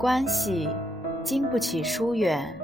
关系经不起疏远，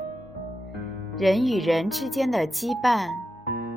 人与人之间的羁绊，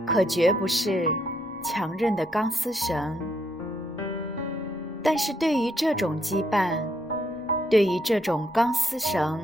可绝不是强韧的钢丝绳。但是对于这种羁绊，对于这种钢丝绳，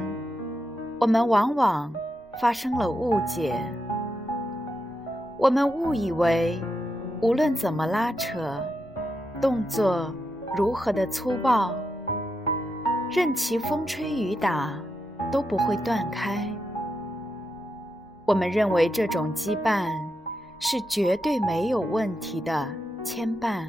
我们往往发生了误解。我们误以为，无论怎么拉扯，动作如何的粗暴。任其风吹雨打，都不会断开。我们认为这种羁绊是绝对没有问题的牵绊。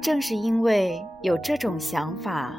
正是因为有这种想法，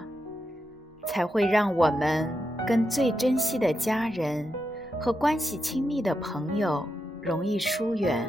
才会让我们跟最珍惜的家人和关系亲密的朋友容易疏远。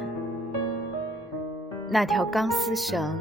那条钢丝绳，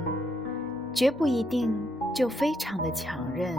绝不一定。就非常的强韧，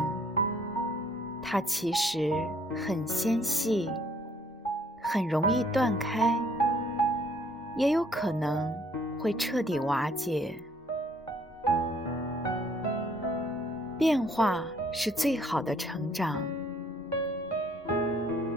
它其实很纤细，很容易断开，也有可能会彻底瓦解。变化是最好的成长。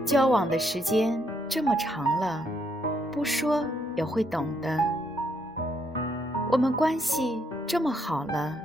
交往的时间这么长了，不说也会懂的。我们关系这么好了。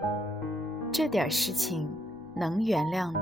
这点事情能原谅的，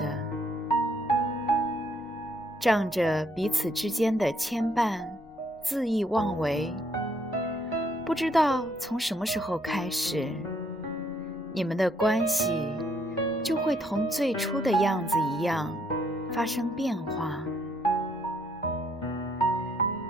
仗着彼此之间的牵绊，恣意妄为。不知道从什么时候开始，你们的关系就会同最初的样子一样发生变化。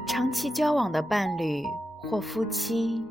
长期交往的伴侣或夫妻，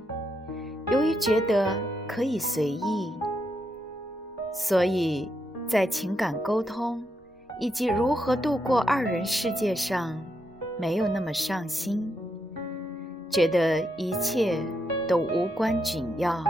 由于觉得可以随意。所以，在情感沟通以及如何度过二人世界上，没有那么上心，觉得一切都无关紧要。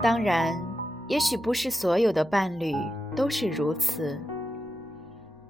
当然，也许不是所有的伴侣都是如此，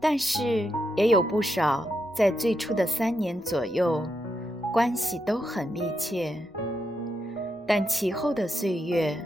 但是也有不少在最初的三年左右，关系都很密切。但其后的岁月，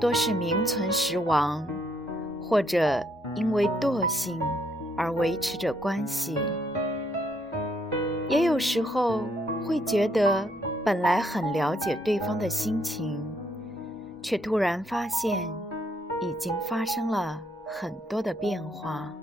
多是名存实亡，或者因为惰性而维持着关系。也有时候会觉得本来很了解对方的心情，却突然发现已经发生了很多的变化。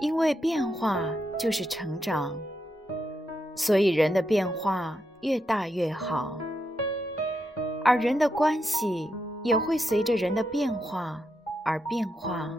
因为变化就是成长，所以人的变化。越大越好，而人的关系也会随着人的变化而变化。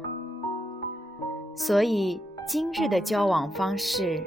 所以，今日的交往方式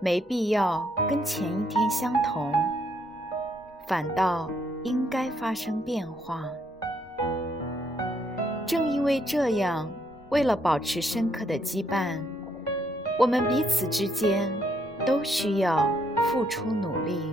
没必要跟前一天相同，反倒应该发生变化。正因为这样，为了保持深刻的羁绊，我们彼此之间都需要付出努力。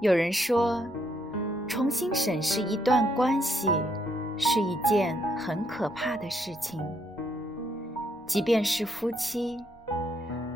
有人说，重新审视一段关系是一件很可怕的事情。即便是夫妻，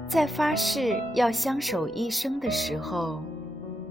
在发誓要相守一生的时候，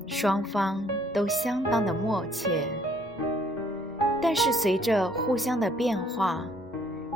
双方都相当的默契。但是随着互相的变化，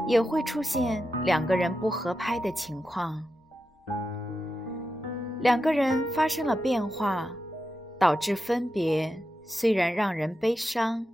也会出现两个人不合拍的情况。两个人发生了变化。导致分别虽然让人悲伤，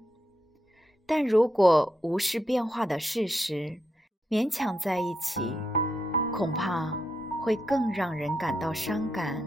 但如果无视变化的事实，勉强在一起，恐怕会更让人感到伤感。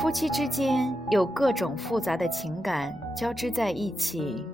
夫妻之间有各种复杂的情感交织在一起，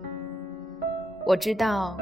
我知道，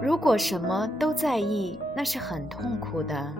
如果什么都在意，那是很痛苦的。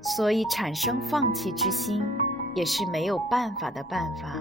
所以产生放弃之心，也是没有办法的办法。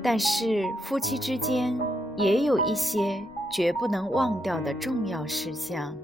但是夫妻之间也有一些绝不能忘掉的重要事项，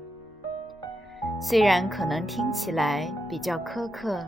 虽然可能听起来比较苛刻，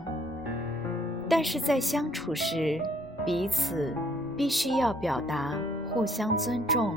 但是在相处时，彼此必须要表达互相尊重。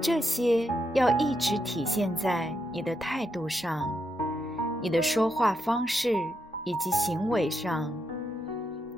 这些要一直体现在你的态度上、你的说话方式以及行为上，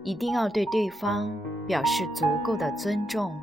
一定要对对方表示足够的尊重。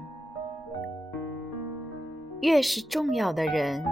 越是重要的人，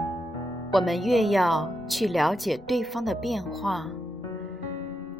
我们越要去了解对方的变化，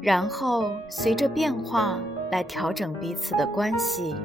然后随着变化来调整彼此的关系。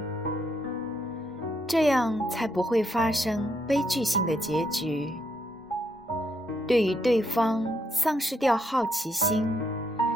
这样才不会发生悲剧性的结局。对于对方丧失掉好奇心，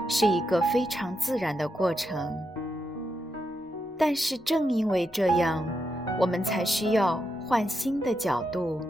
是一个非常自然的过程。但是正因为这样，我们才需要换新的角度，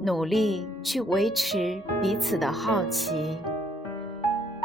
努力去维持彼此的好奇，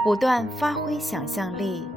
不断发挥想象力，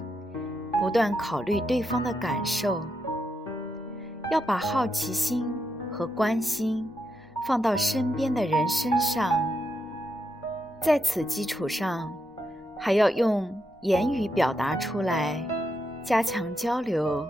不断考虑对方的感受。要把好奇心和关心放到身边的人身上，在此基础上，还要用言语表达出来，加强交流，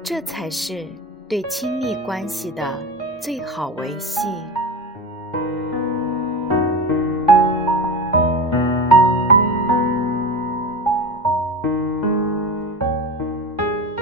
这才是对亲密关系的最好维系。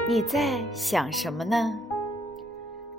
你在想什么呢？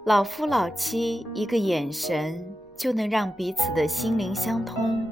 老夫老妻一个眼神就能让彼此的心灵相通，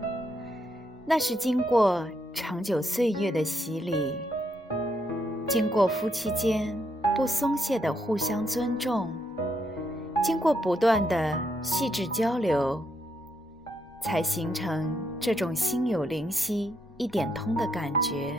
那是经过长久岁月的洗礼，经过夫妻间不松懈的互相尊重，经过不断的细致交流，才形成这种心有灵犀一点通的感觉。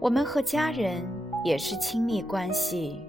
我们和家人。也是亲密关系，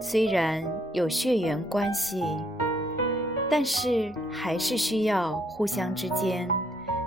虽然有血缘关系，但是还是需要互相之间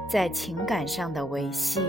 在情感上的维系。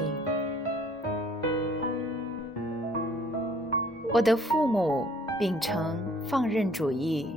我的父母秉承放任主义，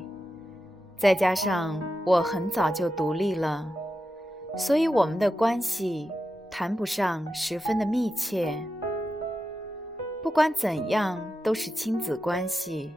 再加上我很早就独立了，所以我们的关系谈不上十分的密切。不管怎样，都是亲子关系，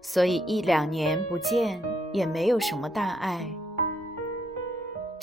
所以一两年不见也没有什么大碍。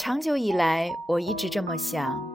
长久以来，我一直这么想，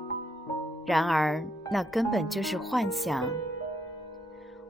然而那根本就是幻想。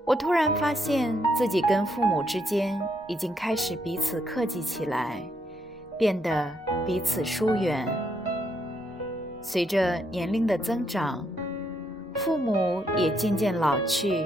我突然发现自己跟父母之间已经开始彼此客气起来，变得彼此疏远。随着年龄的增长。父母也渐渐老去。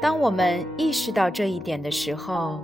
当我们意识到这一点的时候，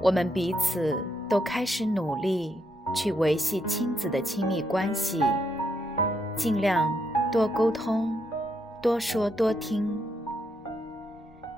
我们彼此都开始努力去维系亲子的亲密关系，尽量多沟通，多说多听。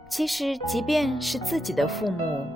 其实，即便是自己的父母，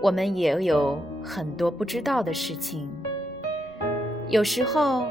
我们也有很多不知道的事情。有时候，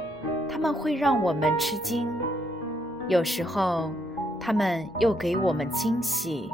他们会让我们吃惊。有时候，他们又给我们惊喜。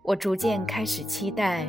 我逐渐开始期待，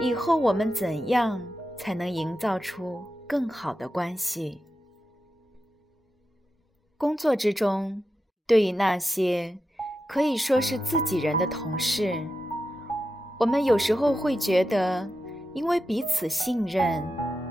以后我们怎样才能营造出更好的关系？工作之中，对于那些可以说是自己人的同事，我们有时候会觉得，因为彼此信任，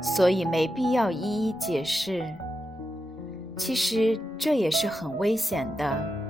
所以没必要一一解释。其实这也是很危险的。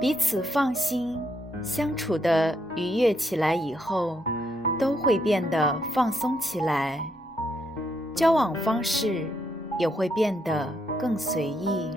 彼此放心，相处的愉悦起来以后，都会变得放松起来，交往方式也会变得更随意。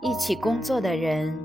一起工作的人，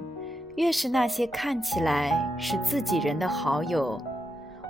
越是那些看起来是自己人的好友，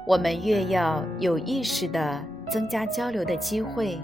我们越要有意识的增加交流的机会。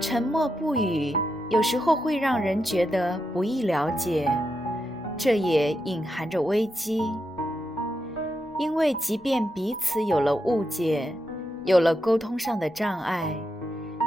沉默不语，有时候会让人觉得不易了解，这也隐含着危机。因为即便彼此有了误解，有了沟通上的障碍，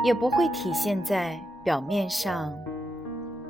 也不会体现在表面上，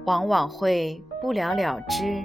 往往会不了了之，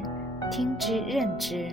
听之任之，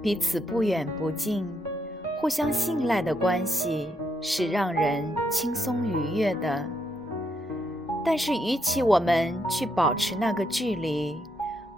彼此不远不近，互相信赖的关系是让人轻松愉悦的。但是，与其我们去保持那个距离，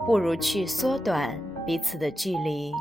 不如去缩短彼此的距离。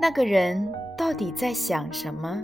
那个人到底在想什么？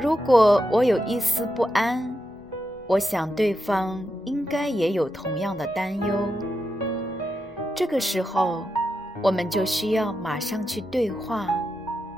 如果我有一丝不安，我想对方应该也有同样的担忧。这个时候，我们就需要马上去对话，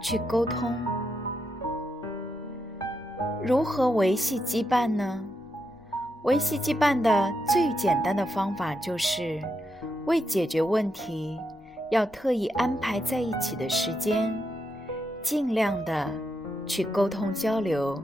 去沟通。如何维系羁绊呢？维系羁绊的最简单的方法就是为解决问题。要特意安排在一起的时间，尽量的去沟通交流。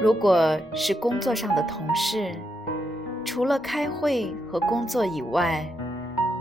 如果是工作上的同事，除了开会和工作以外，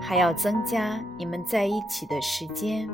还要增加你们在一起的时间。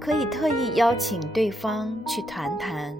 可以特意邀请对方去谈谈，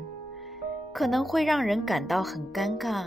可能会让人感到很尴尬。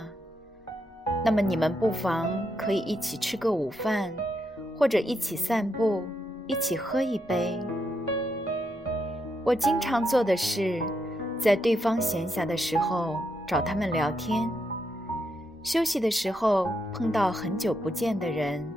那么你们不妨可以一起吃个午饭。或者一起散步，一起喝一杯。我经常做的是，在对方闲暇的时候找他们聊天，休息的时候碰到很久不见的人，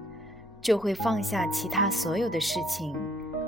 就会放下其他所有的事情，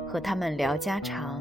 和他们聊家常。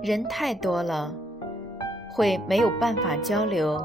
人太多了，会没有办法交流，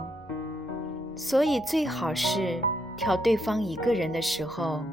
所以最好是。挑对方一个人的时候，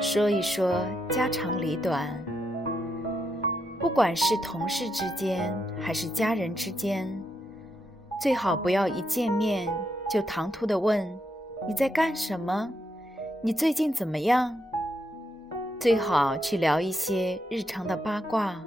说一说家长里短。不管是同事之间还是家人之间，最好不要一见面就唐突的问：“你在干什么？你最近怎么样？”最好去聊一些日常的八卦。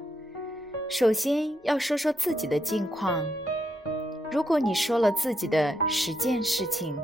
首先要说说自己的近况。如果你说了自己的十件事情，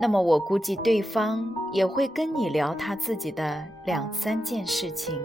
那么我估计对方也会跟你聊他自己的两三件事情。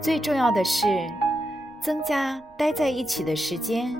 最重要的是，增加待在一起的时间，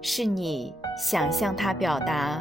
是你想向他表达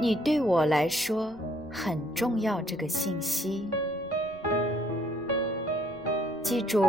你对我来说很重要这个信息。记住，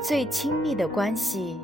最亲密的关系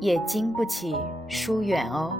也经不起疏远哦。